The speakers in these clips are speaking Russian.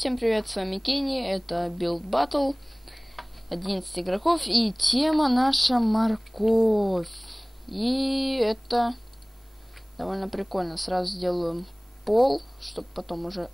Всем привет, с вами Кенни, это Build Battle, 11 игроков, и тема наша морковь. И это довольно прикольно. Сразу сделаем пол, чтобы потом уже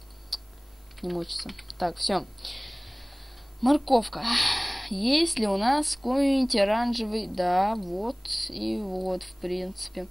не мучиться. Так, все. Морковка. Есть ли у нас какой-нибудь оранжевый? Да, вот и вот, в принципе.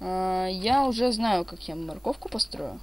А, я уже знаю, как я морковку построю.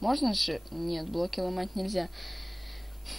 Можно же? Нет, блоки ломать нельзя.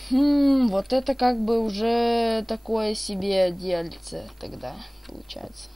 Хм, вот это как бы уже такое себе дельце тогда получается.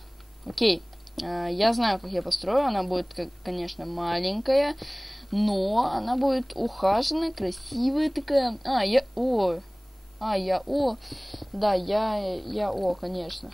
Окей, а, я знаю, как я построю. Она будет, конечно, маленькая, но она будет ухаженная, красивая такая. А, я... О, а, я О. Да, я, я О, конечно.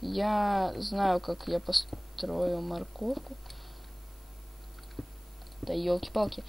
Я знаю, как я построю морковку. Да елки-палки.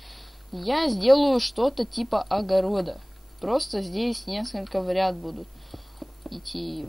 Я сделаю что-то типа огорода. Просто здесь несколько ряд будут идти,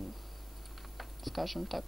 скажем так.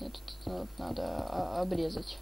Нет, тут надо обрезать.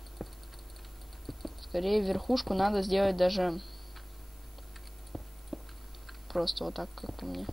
Скорее верхушку надо сделать даже просто вот так, как по мне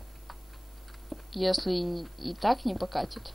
если и так не покатит.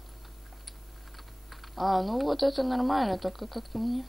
А, ну вот это нормально, только как-то мне...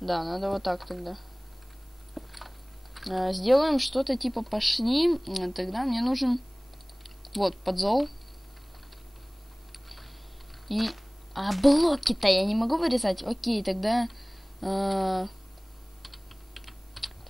Да, надо вот так тогда. А, сделаем что-то типа пошли. Тогда мне нужен... Вот, подзол. И... А, блоки-то я не могу вырезать. Окей, тогда... А...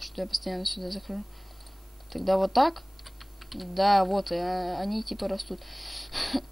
Что я постоянно сюда закрою? Тогда вот так. Да, вот, э, они типа растут.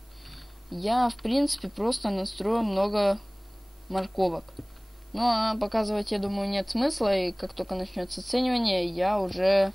Я, в принципе, просто настрою много морковок. Ну, а показывать, я думаю, нет смысла, и как только начнется оценивание, я уже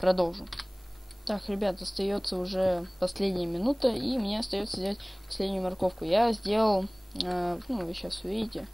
продолжу. Так, ребят, остается уже последняя минута, и мне остается сделать последнюю морковку. Я сделал, э, ну, вы сейчас увидите.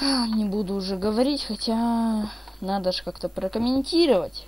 Не буду уже говорить, хотя надо же как-то прокомментировать.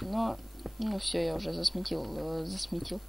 Но, ну все, я уже засметил, э, засметил,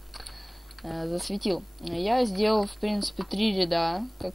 э, засветил. Я сделал, в принципе, три ряда, как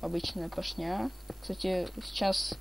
обычная пашня. Кстати, сейчас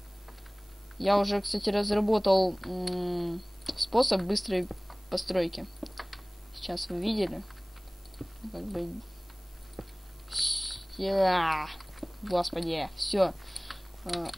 я уже, кстати, разработал способ быстрой постройки. Сейчас вы видели. Как бы... Господи, все. А,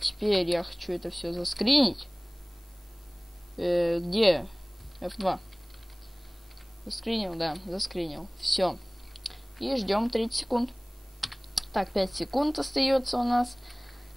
теперь я хочу это все заскринить. Э, где? F2. Заскринил, да, заскринил. Все. И ждем 30 секунд. Так, 5 секунд остается у нас.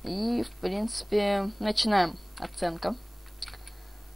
И, в принципе, начинаем. Оценка.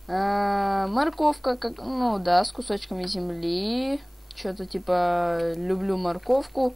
А, морковка, как, ну да, с кусочками земли. Что-то типа люблю морковку.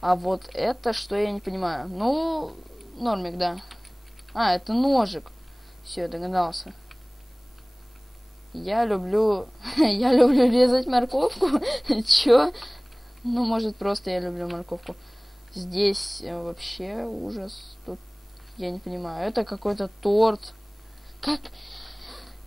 А вот это что я не понимаю. Ну, нормик, да. А, это ножик. Все, догадался. Я люблю... я люблю резать морковку. Чё? Ну, может, просто я люблю морковку. Здесь э, вообще ужас. Тут я не понимаю. Это какой-то торт. Как...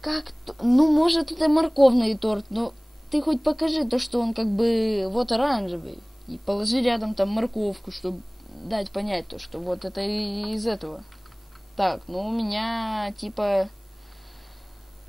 Как... Ну, может, это морковный торт, но ты хоть покажи то, что он как бы вот оранжевый. И положи рядом там морковку, чтобы дать понять то, что вот это из этого. Так, ну у меня типа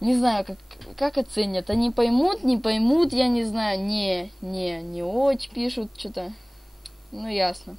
не знаю, как, как оценят. Они поймут, не поймут, я не знаю. Не, не, не очень пишут что-то. Ну, ясно.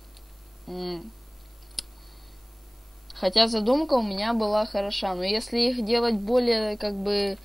Хотя задумка у меня была хороша. Но если их делать более, как бы,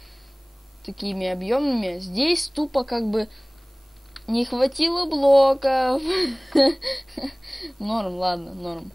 такими объемными, здесь тупо, как бы, не хватило блоков. Норм, ладно, норм.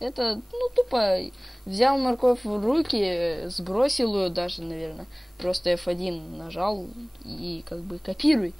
Это, ну, тупо взял морковь в руки, сбросил ее даже, наверное. Просто F1 нажал и как бы копируй.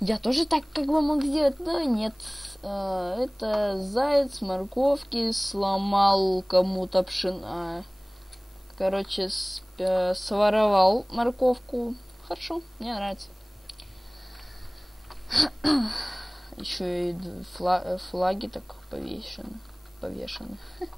Я тоже так как бы мог сделать, но нет. А, это заяц морковки сломал кому-то пшена. Короче, своровал морковку. Хорошо, мне нравится. Еще и флаги так повешены повешены.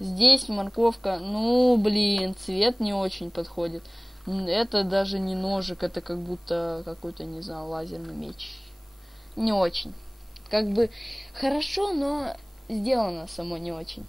Здесь морковка, ну, блин, цвет не очень подходит. Это даже не ножик, это как будто какой-то, не знаю, лазерный меч. Не очень. Как бы хорошо, но сделано само не очень.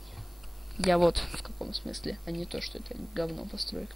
Я вот в каком смысле, а не то, что это говно постройка.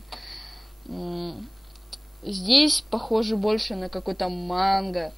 Здесь похоже больше на какой-то манго.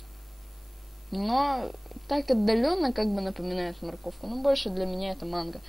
Но так отдаленно как бы напоминает морковку. Но больше для меня это манго.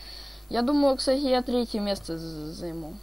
Я думаю, кстати, я третье место займу.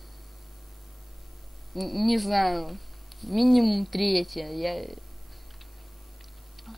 Не знаю. Минимум третье. Я...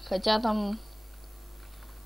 Хотя там...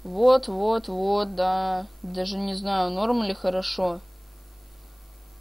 Вот, вот, вот, да. Даже не знаю, норм или хорошо.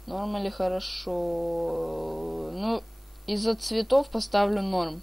Норм или хорошо. Ну, из-за цветов поставлю норм.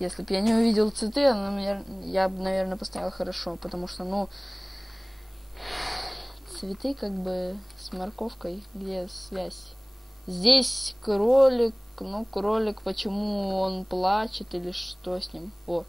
Если бы я не увидел цветы, я бы, наверное, поставил хорошо. Потому что, ну, цветы как бы с морковкой, где связь. Здесь кролик, ну, кролик, почему он плачет или что с ним? О.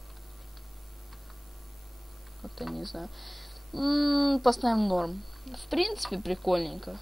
Как-то не знаю. М -м, поставим норм. В принципе, прикольненько.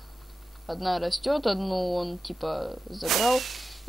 Одна растет, одну он типа забрал.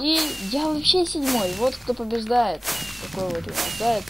И я вообще седьмой. Вот кто побеждает. Такой вот у нас заяц,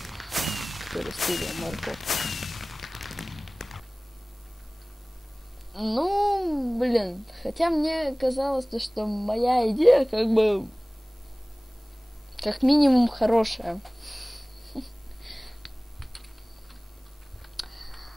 который стиле морковь. Ну, блин, хотя мне казалось, что моя идея как бы как минимум хорошая.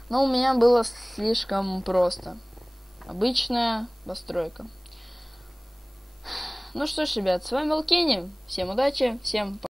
Но у меня было слишком просто. Обычная постройка. Ну что ж, ребят, с вами был Кенни. Всем удачи, всем пока.